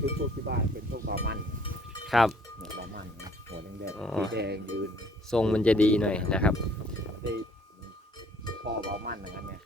คือพวกที่บ้านเป็นพวกบามันครับ เนี่ยบามันนะหัวแดงแดงอ๋อ สีแดงยืนทรงมันจะดีหน่อยนะครับ ได้พ่อบามันอย่างนั้นเนี่ย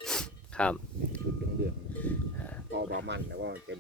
ครับเนี่ยชุดเหลืองๆพ่อบามันแต่ว่าเป็น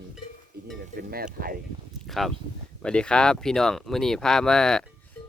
อีนี่เนี่ยเป็นแม่ไทย ครับสวัสดีครับพี่น้องมื้อนี้พามา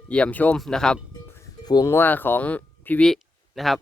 เยี่ยมชมนะครับ ฝูงวัวของพี่วินะครับ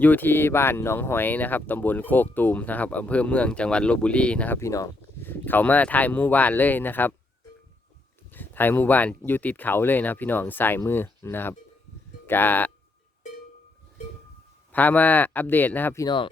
อยู่ที่บ้านหนองหอยนะครับตำบลโคกตูมนะครับอำเภอเมืองจังหวัดลบบุรีนะครับ พี่น้อง เขามาถ่ายหมู่บ้านเลยนะครับถ่ายหมู่บ้านอยู่ติดเขาเลยนะครับพี่น้องสายมือนะครับกะพามาอัปเดตนะครับ พี่น้อง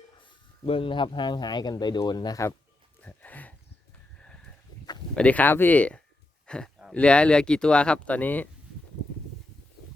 เบิ้งนะครับห่างหายกันไปโดนนะครับสวัสดีครับพี่ เหลือเหลือกี่ตัวครับตอนนี้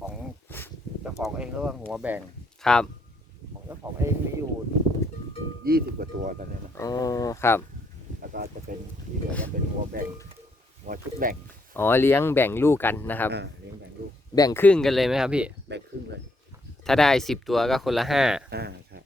ของเจ้าของเองแล้วว่าหัวแบ่งครับของเจ้าของเองมีอยู่ยี่สิบกว่าตัวตอนนี้นะอ๋อครับ แล้วก็จะเป็นที่เหลือก็เป็นหัวแบ่งหัวชุดแบ่งอ๋อเลี้ยงแบ่งลูกกันนะครับ อ่าเลี้ยงแบ่งลูกแบ่งครึ่งกันเลยไหมครับพี่ แบ่งครึ่งเลยถ้าได้สิบตัวก็คนละห้าอ่าใช่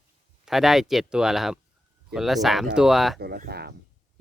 ถ้าได้เจ็ดตัวแล้วครับ คนละสามตัวตัวละสาม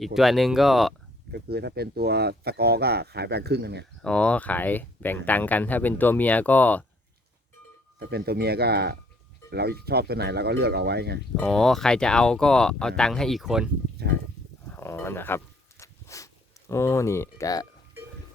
อีกตัวหนึ่งก็ก็คือถ้าเป็นตัวสกอร์ก็ขายแบ่งครึ่งกันไงอ๋อขายแบ่งตังค์กัน ถ้าเป็นตัวเมียก็ถ้าเป็นตัวเมียก็ เราชอบตัวไหนเราก็เลือกเอาไว้ไงอ๋อ ใครจะเอาก็เอาตังค์ให้อีกคน ใช่อ๋อ นะครับ โอ้ นี่ก็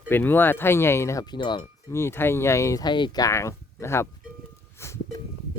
เป็นงัวไทยใหญ่นะครับ พี่น้องนี่ไทยใหญ่ไทยกลางนะครับ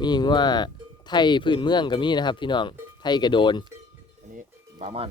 นี่งัวไทยพื้นเมืองก็มีนะครับ พี่น้อง ไทยกระโดน อันนี้บาร์มัน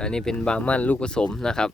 อันนี้เป็นบาร์มันลูกผสมนะครับ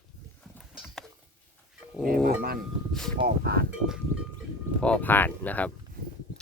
โอ้นี่บาร์มันพ่อผ่านพ่อผ่านนะครับ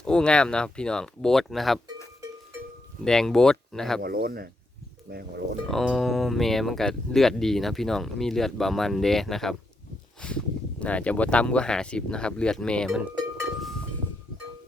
โอ้งามนะครับพี่น้องโบทนะครับ แดงโบทนะครับแม่หัวโล้นน่ะแม่หัวโล้นอ๋อแม่มันก็เลือดดีนะพี่น้องมีเลือดบามันเดนะครับน่าจะบ่ต่ำกว่าหาสิบนะครับ เลือดแม่มัน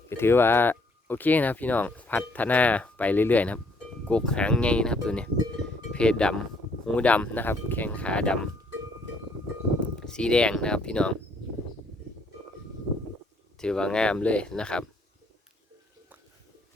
ก็ถือว่าโอเคนะครับพี่น้องพัฒนาไปเรื่อยๆนะครับกกหางไงนะครับตัวเนี้ยเพศดำหูดำนะครับ แข้งขาดำสีแดงนะครับพี่น้อง ถือว่างามเลยนะครับ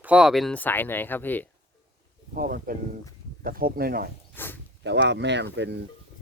พ่อเป็นสายไหนครับพี่ พ่อมันเป็นกระทบหน่อยๆแต่ว่าแม่มันเป็น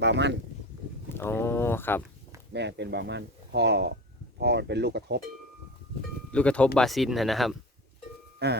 บาร์มันอ๋อครับ แม่เป็นบาร์มันพ่อพ่อมันเป็นลูกกระทบ ลูกกระทบบาซินนะนะครับ อ่า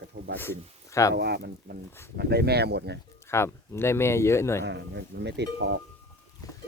กระทบบาซินครับเพราะว่ามันมันมันได้แม่หมดไงครับ ได้แม่เยอะหน่อยอ่ามันมันไม่ติดพอก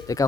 แล้วก็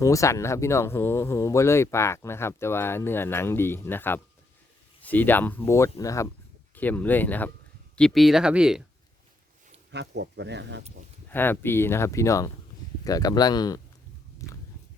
หูสั่นนะครับ พี่น้องหูหูบ่เลยปากนะครับ แต่ว่าเนื้อหนังดีนะครับ สีดำโบทนะครับ เข้มเลยนะครับ กี่ปีแล้วครับพี่ห้าขวบตัวเนี้ยห้าขวบห้าปีนะครับ พี่น้องก็กำลัง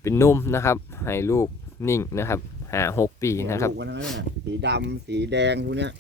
เป็นนุ่มนะครับ ให้ลูกนิ่งนะครับ หาหกปีนะครับ ลูกมันนั่นน่ะสีดำสีแดงพวกเนี้ย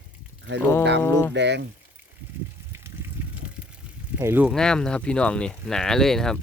ให้ลูกอ๋อดำลูกแดงให้ลูกงามนะครับ พี่น้องนี่หนาเลยนะครับ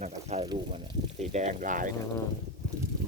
นั่นก็ใช่ลูกมันเนี่ยสีแดงลายนะ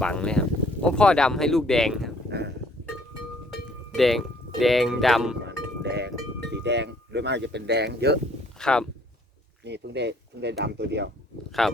บังเลยครับโอ้พ่อดำให้ลูกแดงครับ อ่าแดง แดงดแดงสีแดงโดยมากจะเป็นแดงเยอะำครับนี่เพิ่งได้เพิ่งได้ดำตัวเดียวครับ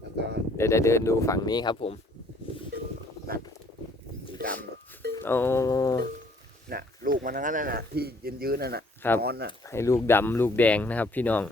แล้วก็เดี๋ยวเดี๋ยวเดินดูฝั่งนี้ครับผมสีดำเนี่ยโอ้น่ะ ลูกมันทั้งนั้นน่ะที่ยืนยืนๆนั่นน่ะครับ นอนน่ะให้ลูกดำลูกแดงนะครับ พี่น้อง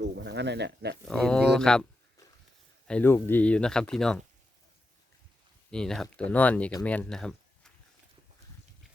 ลูกมันทั้งนั้นน่ะเนี่ยเนี่ยอ๋อยืนยืนครับ ให้ลูกดีอยู่นะครับ พี่น้อง นี่นะครับ ตัวนอนนี่ก็แม่นนะครับ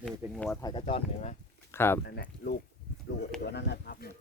นี่เป็นงัวไทยกระจ้อนเห็นไหมครับนั่นแหละลูกลูกไอ้ตัวนั้นนะครับเนี่ย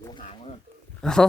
ดูหางมันโอ้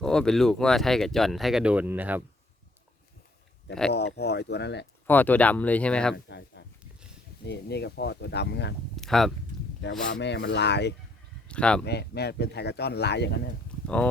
โอ้เป็นลูกว่าไทยกับจอนไทยกับโดนนะครับ แต่ไอ้พ่อพ่อไอ้ตัวนั้นแหละ พ่อตัวดำเลยใช่ไหมครับใช่ใช่นี่นี่ก็พ่อตัวดำเหมือนกันครับ แต่ว่าแม่มันลาย ครับ แม่แม่เป็นไทยกระจ้อนลายอย่างนั้นเนี่ยอ๋อ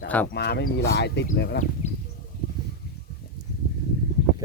แต่ครัอบอกมาไม่มีลายติดเลยนะก็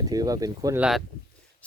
ถือว่าเป็นคนละ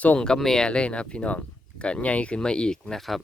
ส่งกับแม่เลยนะครับพี่น้องก็ใหญ่ขึ้นมาอีกนะครับ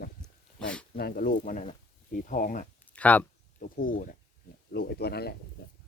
นั่นนั่นก็ลูกมันน่ะนะสีทองอะ ครับ ตัวผู้น่ะเนี่ยลูกไอ้ตัวนั้นแหละ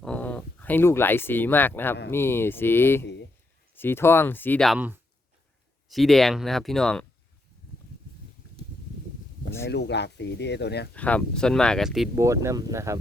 อ๋อให้ลูกหลายสีมากนะครับอ่ามีมีสีสี สีทอง สีดำสีแดงนะครับพี่น้อง มันให้ลูกหลากสีที่ไอ้ตัวเนี้ย ครับ ส่วนมากก็ติดโบสน้ำนะครับ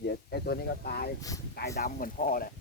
เดี๋ยวไอ้ ตัวนี้ก็กลายกลายดำเหมือนพ่อแหละ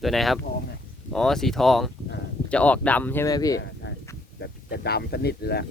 ตัวไหนครับ ทองไงอ๋อ สีทอง อ่าจะออกดำใช่ไหมพี่ อ่าใช่แต่จะดำสนิทเลยแหละ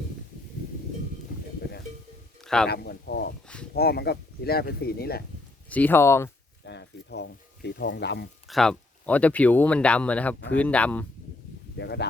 เนี่ยตัวเนี้ยครับ ดำเหมือนพ่อ พ่อมันก็ทีแรกเป็นสีนี้แหละ สีทอง อ่า สีทอง สีทองดำ ครับ อ๋อแต่ผิวมันดำอะนะครับ พื้นดำเดี๋ยวก็ด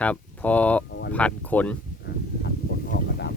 ครับ พอำเพราะว่าผัดขน อ่าผัดขนออกมาดำ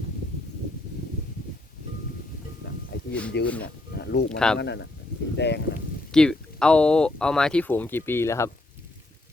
น่ะไอ้ที่ยืนยืนๆน่ะอะลูกมันครับ นั่นน่ะ สีแดงน่ะกี่เอาเอามาที่ฝูงกี่ปีแล้วครับ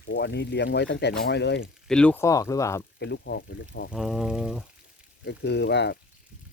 โอ้อันนี้เลี้ยงไว้ตั้งแต่น้อยเลย เป็นลูกคอกหรือเปล่าครับเป็นลูกคอกเป็นลูกคอก อ๋อก็คือว่า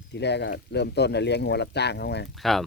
ทีแรกอะเริ่มต้นอะเลี้ยงงัวรับจ้างเขาไงครับ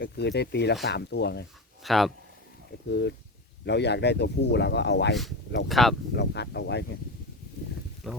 ก็คือได้ปีละสามตัวไงครับ ก็คือ เราอยากได้ตัวผู้เราก็เอาไว้ เราครับ เราคัดเอาไว้ไงอ๋อ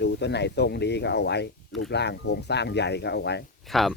ดูตัวไหนตรงดีก็เอาไว้ รูปร่างโครงสร้างใหญ่ก็เอาไว้ ครับ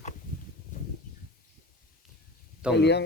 ต้องก็เลี้ยง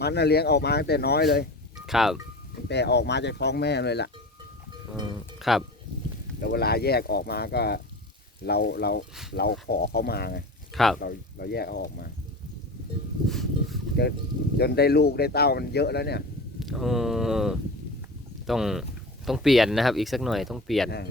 มันน่ะเลี้ยงออกมาตั้งแต่น้อยเลยครับตั้งแต่ออกมาจากท้องแม่เลยล่ะอืมครับแล้วเวลาแยกออกมาก็ เราเราเราขอเขามาไงครับ เราเราแยกเอาออกมาจนจนได้ลูกได้เต้ามันเยอะแล้วเนี่ยอ๋อต้องต้องเปลี่ยนนะครับ อีกสักหน่อยต้องเปลี่ยนอ่า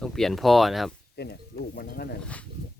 ต้องเปลี่ยนพ่อนะครับ เนี่ยลูกมันทั้งนั้นน่ะ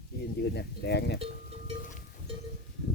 ที่ยืนยืนๆเนี่ยแดงเนี่ย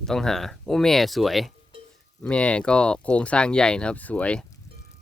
ต้องหาโอ้แม่สวย แม่ก็โครงสร้างใหญ่นะครับ สวย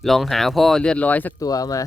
ลองหาพ่อเลือดร้อยสักตัวมา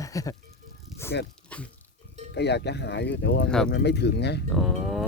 ก็อยากจะหาอยู่แต่ว่าครัเงิบ นมันไม่ถึงไงอ๋อ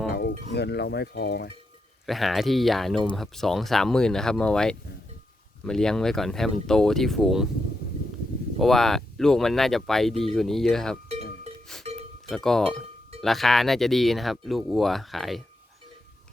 เราเงินเราไม่พอไง ไปหาที่หย่านมครับสองสามหมื่นนะครับ มาไว้อืมมาเลี้ยงไว้ก่อนให้มันโตที่ฝูง เพราะว่าลูกมันน่าจะไปดีกว่านี้เยอะครับแล้วก็ราคาน่าจะดีนะครับ ลูกวัวขาย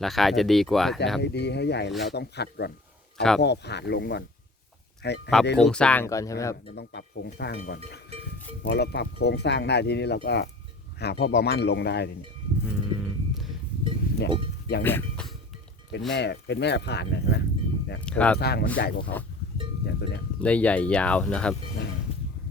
ราคาจะดีกว่าถ้าจะนะครับ ให้ดีให้ใหญ่เราต้องผัดก่อนเอาครับ พ่อผ่านลงก่อนให้ให้ปรับได้โครงลูสร้างตัวก่อนใช่ไหมครับ มันต้องปรับโครงสร้างก่อน พอเราปรับโครงสร้างได้ทีนี้เราก็หาพ่อประมั่นลงได้ทีนี้อืม อย่างเนี้ยเป็นแม่เป็นแม่ผ่านเนี่ยเห็นไหมเนี่ยโครงสร้างมันใหญ่กว่าเขาเนี่ยตัวเนี้ยได้ใหญ่ยาวนะครับอ่า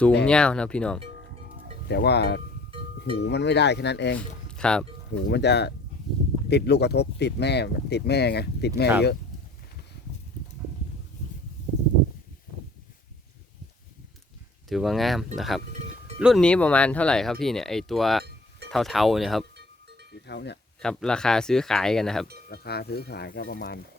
สูงยาวนะพี่น้องแต่ว่าหูมันไม่ได้แค่นั้นเอง ครับ หูมันจะ ติดลูกกระทบติดแม่ ติดแม่ไงติดแม่ครับเยอะ ถือว่างามนะครับ รุ่นนี้ประมาณเท่าไหร่ครับพี่เนี่ยไอตัวเทาๆเนี่ยครับสีเทาเนี่ยครับ ราคาซื้อขายกันนะครับ ราคาซื้อขายก็ประมาณ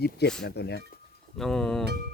ยี่สิบเจ็ดนะตัวเนี้ยโอ้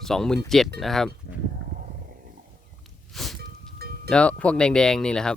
สองหมื่นเจ็ดนะครับอ่าแล้วพวกแดงๆนี่แหละครับ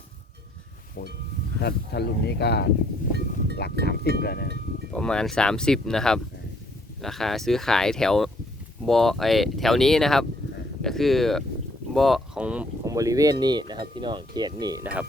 ถ้าถ้ารุ่นนี้ก็ หลักสามสิบเลยนะประมาณ 30 นะครับ ราคาซื้อขายแถวบอไอแถวนี้นะครับ ก็คือบอของของบริเวณนี้นะครับพี่น้องเขตนี่นะครับ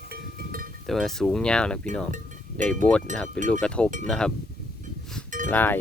แต่ว่าสูงยาวนะพี่น้องได้โบดนะครับ เป็นลูกกระทบนะครับ ลาย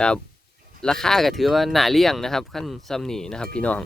กับราคาก็ถือว่าหนาเลี่ยงนะครับ ขั้นซัมนี่นะครับ พี่น้อง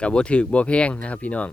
กับโบถือโบแพงนะครับ พี่น้อง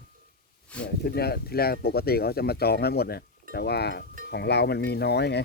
เนี่ยชุดเนี้ยที่แรกปกติเขาจะมาจองให้หมดเนี่ย แต่ว่าของเรามันมีน้อยไง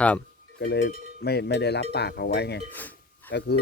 ครับ ก็เลยไม่ไม่ได้รับปากเขาไว้ไง ก็คือ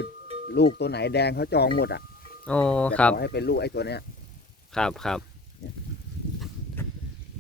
ลูกตัวไหนแดงเขาจองหมดอะโอ้แต่ครับ ขอให้เป็นลูกไอ้ตัวเนี้ย ครับครับ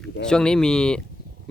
สีแดงช่วงนี้มี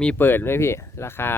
มีเปิดไหมพี่ ราคา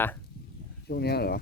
ช่วงเนี้ยเหรอ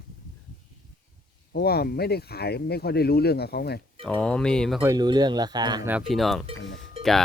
เพราะว่าไม่ได้ขายไม่ค่อยได้รู้เรื่องกับเขาไง อ๋อไม่ไม่ค่อยรู้เรื่องราคาอ่านนะครับพี่น้องนั่นแหละกะ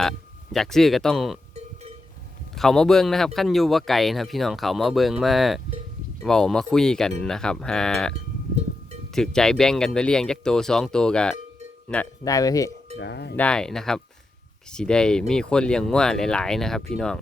อยากซื้อก็ต้อง เขามาเบิ้งนะครับขั้นอยู่ว่าไก่นะครับ พี่น้องเขามาเบิ้งมาเว้ามาคุยกันนะครับหาถึกใจแบ่งกันไปเลี้ยงจักโตสองโตวกะนะได้ไหมพี่ได้ได้นะครับสิได้มีคนเลี้ยงงัวหลาย ๆ นะครับ พี่น้อง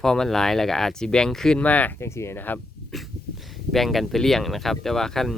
พอมันหลายแล้วก็อาจสิแบ่งขึ้นมาจังซี่นะครับ แบ่งกันไปเลี้ยงนะครับ แต่ว่าขั้น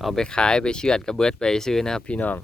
เอาไปขายไปเชือดกระเบิดไปซื้อนะครับ พี่น้อง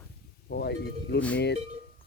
เพราะว่าอีรุ่นนี้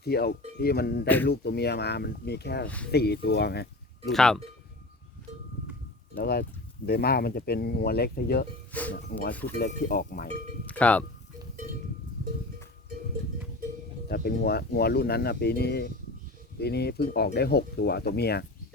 ที่เอาที่มันได้ลูกตัวเมียมา มันมีแค่สี่ตัวไงลูกครับ แล้วก็เดม่ามันจะเป็นงัวเล็กซะเยอะเนี่ยงัวชุดเล็กที่ออกใหม่ ครับ แต่เป็นงัวงัวรุ่นนั้นนะปีนี้ ปีนี้เพิ่งออกได้หกตัวตัวเมีย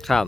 ครับ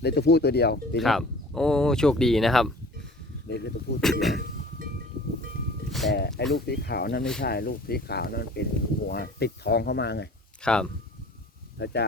ได้ตัวผู้ตัวเดียวปีคนี้รับ โอ้ โชคดีนะครับ ได้ได้ตัวผู้ตัวเดียว แต่ไอ้ลูกสีขาวนั่นไม่ใช่ลูกสีขาวนั่นมันเป็นหัวติดท้องเข้ามาไง ครับ ถ้าจะ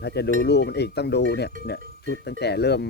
ถ้าจะดูลูกมันอีกต้องดูเนี่ยเนี่ยชุดตั้งแต่เริ่ม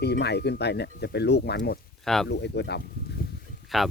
ปีใหม่ขึ้นไปเนี่ย จะเป็นลูกมันหมด ครับ ลูกไอ้ตัวดำครับ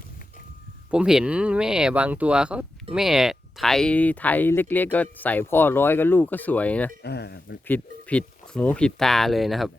ผมเห็นแม่บางตัวเขาแม่ไทยไทยเล็กๆก็ใส่พ่อร้อยก็ลูกก็สวยนะอ่ามันผิดผิดหูผิดตาเลยนะครับ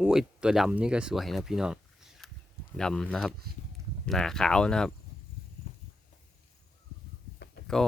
อุ้ยตัวดำนี่ก็สวยนะพี่น้องดำนะครับ หนาขาวนะครับ ก็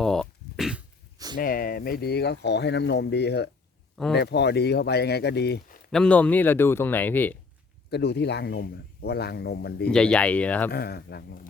แม่ไม่ดีก็ขอให้น้ำนมดีเถอะอ๋อได้พ่อดีเข้าไปยังไงก็ดี น้ำนมนี่เราดูตรงไหนพี่ ก็ดูที่รางนมอะว่ารางนมมันดีใหญ่ๆนะครับ อ่ารางนม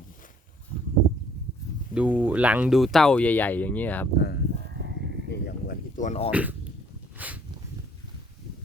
ดูหลังดูเต้าใหญ่ ๆ อย่างนี้ยครับ อ่านี่อย่างเหมือนที่ตัวนอ่อน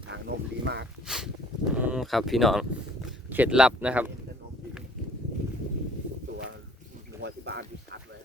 รางนมดีมากอืมครับพี่น้องเคล็ดลับนะครับเห็นแต่นมดีตัวหัวที่บ้านที่ชัดเลย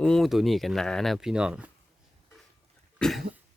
อู้ตัวนี้กันหนานะครับพี่น้อง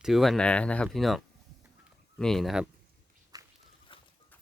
ถือว่าหนานะครับพี่น้อง นี่นะครับ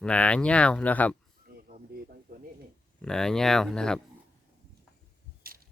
หนาเง่าวนะครับนี่นมดีตั้งตัวนี้นี่หนาเง่าวนะครับ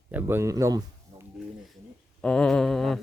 อย่าเบิ่งนมนมดีนี่ตัวนี้อ๋อ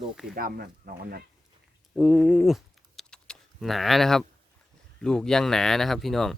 ลูกสีดำนั่นนอนน่ะอู้หนานะครับ ลูกยังหนานะครับ พี่น้อง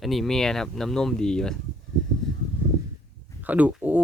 อันนี้แม่นะครับ น้ำนมดีมาเขาดูอู้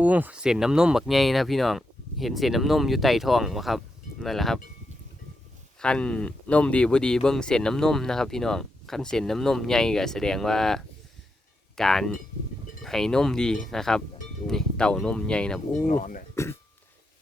เส้นน้ำนมบักใหญ่นะครับพี่น้อง เห็นเส้นน้ำนมอยู่ใต้ท้องบ่ครับนั่นแหละครับขั้นนมดีบ่ดีเบิ่งเส้นน้ำนมนะครับ พี่น้องขั้นเส้นน้ำนมใหญ่ก็แสดงว่าการให้นมดีนะครับดูนี่เต่านมใหญ่นะครับอู้นอนเลย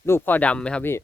ลูกพ่อดำไหมครับพี่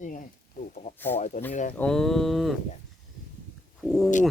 นี่ไงลูกพ่อไอ้ตัวนี้เลยโอ้อู้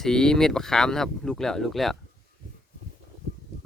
สีเม็ดบักขามนะครับ ลูกแล้วลูกแล้ว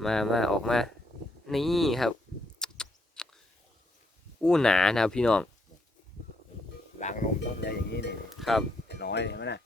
มามาออกมา นี่ครับ อู้หนานะครับพี่น้องรางนมต้องอะไรอย่างนี้นี่ครับน้อยเห็นไหมน่ะ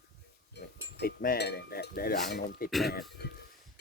ติดแม่เนี่ยได้ได้รางนมติดแม่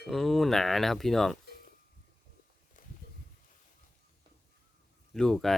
อู้หนานะครับพี่น้อง ลูกก็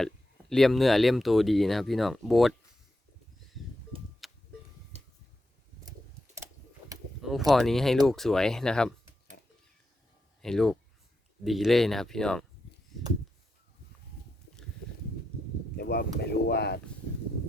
เลี่ยมเนื้อเลี่ยมตัวดีนะครับพี่น้องโบดโอ้พ่อนี้ให้ลูกสวยนะครับ ให้ลูกดีเลยนะครับพี่น้องแต่ ว่าไม่รู้ว่า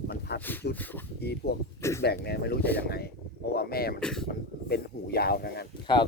มันพัดที่ชุดที่พวกชุดแบ่งเนี่ยไม่รู้จะยังไง เพราะว่าแม่มันมันเป็นหูยาวทั้งนั้นครับ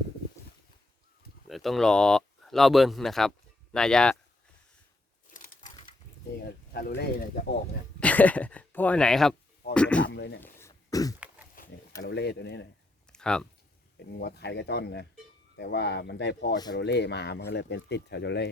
เดี๋ยวต้องรอรอเบิ้งนะครับ น่าจะนี่ชาโลเล่เนี่ยจะออกเนี่ยพ่อไหนครับพ่อตัวดำเลยเนี่ยนี่ชาโลเล่ตัวนี้เนี่ยครับ เป็นงัวไทยกระจ้อนนะแต่ว่ามันได้พ่อชาโลเล่มามันก็เลยเป็นติดชาโลเล่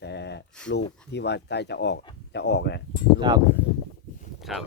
แต่ลูกที่ว่าใกล้จะออกจะออกเนี่ยลูก ครับครับ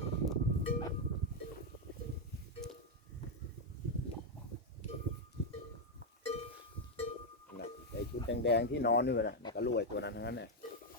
น่ะไอ้ชุดแดงๆที่นอนนี่แหละนั่นก็ลูกไอ้ตัวนั้นทั้งนั้นเนี่ย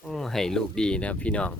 โอ้ให้ลูกดีนะครับพี่น้อง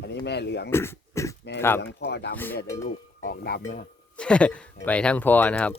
อันนี้แม่เหลือง แม่เหครับลืองพ่อดำเนี่ยได้ลูกออกดำนะไปทั้งพ่อนะครับ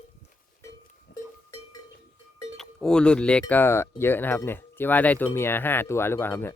อู้รุ่นเล็กก็เยอะนะครับเนี่ย ที่ว่าได้ตัวเมียห้าตัวหรือเปล่าครับเนี่ย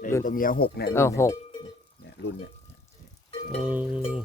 ในรุ่น ตัวเมียหกเนี่ยเออหกเนี่ยรุ่นเนี่ยอืม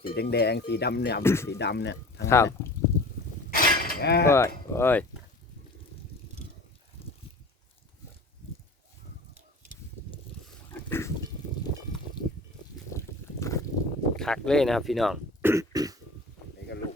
สีแดงๆสีดำเนี่ยสีดำเนี่ยทั้งครันั้นบเนี่ยเอ้ยเอ้ยคักเลยนะครับพี่น้อง นี่ก็ลูก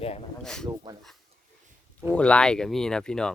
แดงๆทั้งนั้นแหละลูกมัน โอ้ไล่ก็มีนะพี่น้อง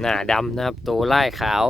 หน้าดำนะครับโตไล่ขาว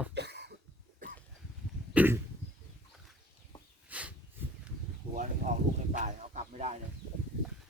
ตัวหนึงออกลูกในป่าเอากลับไม่ได้เลย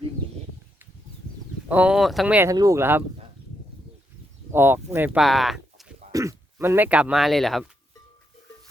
วิ่งหนีโอ้ทั้งแม่ทั้งลูกเหรอครับ ออกในป่าในป่า มันไม่กลับมาเลยเหรอครับ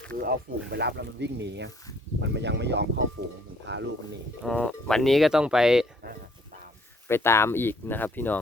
คือเอาฝูงไปรับแล้วมันวิ่งหนีไงมันมันยังไม่ยอมเข้าฝูงถึงพาลูกมันหนี อ๋อวันนี้ก็ต้องไปอ่าตามไปตามอีกนะครับ พี่น้อง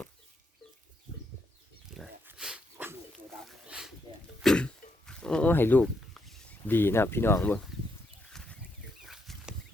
ลูกตัวดำเนี่ยสีแดงโอ้ให้ลูกดีนะครับ พี่น้องเบิ่ง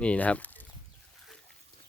นี่นะครับ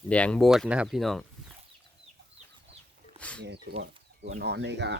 แดงโบดนะครับ พี่น้องนี่ตัวตัวนอนนี่ก็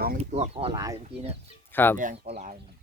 น้องอีกตัวคอลายเมื่อกี้เนี่ยครับแดงคอลายมัน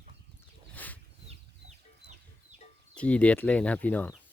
ที่เด็ดเลยนะครับ พี่น้องเออ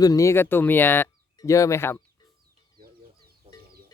รุ่นนี้ก็ตัวเมียเยอะไหมครับเยอะๆตัวเมียเยอะ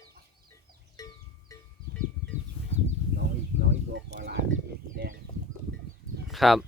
น้องอีกน้องอีกตัวคอครับ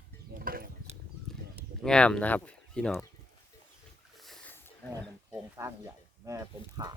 เนี่ยแม่มันเนี่ยงามนะครับ พี่น้อง แม่มันโครงสร้างใหญ่ แม่เป็นผ่าน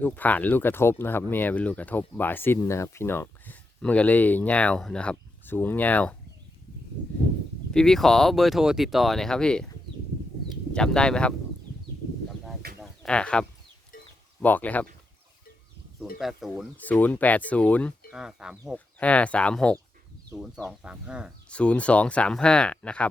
ลูกผ่านลูกกระทบนะครับแม่เป็นลูกกระทบบาซินนะครับ พี่น้อง มันก็เลยยาวนะครับ สูงยาว พี่พี่ขอเบอร์โทรติดต่อหน่อยครับพี่จำได้ไหมครับจำได้จำได้อ่าครับ บอกเลยครับ ศูนย์แปดศูนย์0 8 0 ห้าสามหก5 3 6 ศูนย์สองสามห้า 0 2 3 5 นะครับ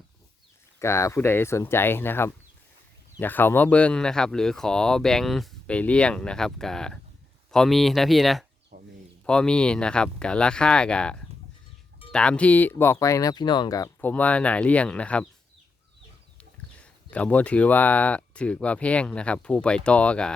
กับผู้ใดสนใจนะครับ อยากเข้ามาเบิ้งนะครับ หรือขอแบ่งไปเลี้ยงนะครับกับพอมีนะพี่นะ พอมี พอมีนะครับกับราคากับ ตามที่บอกไปนะครับพี่น้องกับผมว่าหนาเลี้ยงนะครับกับบ่ถือว่าถือว่าแพงนะครับ ผู้ไปต่อกับ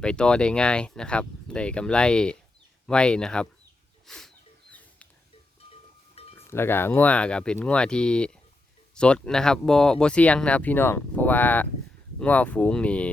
ไปต่อได้ง่ายนะครับ ได้กำไรไว้นะครับ แล้วก็งัวก็เป็นงัวที่สดนะครับบ่บ่เสี่ยงนะครับพี่น้อง เพราะว่างัวฝูงนี่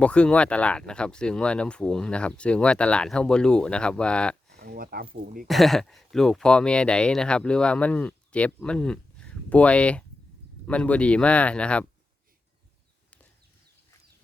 บ่คืองัวตลาดนะครับ ซึ่งงัวน้ำฝูงนะครับ ซึ่งงัวตลาดเฮาบ่รู้นะครับว่า ว่าตามฝูงดีกว่า ลูกพ่อแม่ใดนะครับ หรือว่ามันเจ็บมันป่วยมันบดีมากนะครับ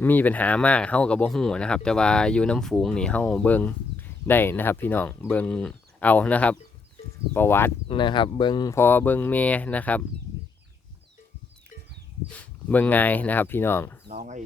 มีปัญหามากเฮากับบ่ฮู้นะครับ แต่ว่าอยู่น้ำฝูงนี่เฮาเบิ่งได้นะครับ พี่น้องเบิ่งเอานะครับ ประวัตินะครับ เบิ่งพอเบิ่งแม่นะครับ เบิ่งไงายนะครับ พี่น้องน้องไอ้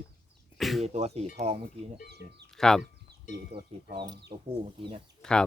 ที่ตัวสีทองเมื่อกี้เนี่ยเนี่ยครับ สีตัวสีทองตัวผู้เมื่อกี้เนี่ยครับ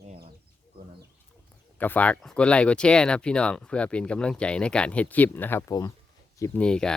แม่มันตัวนั้นก็ฝากกดไลค์กดแชร์นะครับพี่น้องเพื่อเป็นกำลังใจในการเฮ็ดคลิปนะครับ ผมคลิปนี้ก็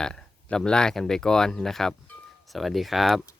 ลำลากันไปก่อนนะครับ สวัสดีครับ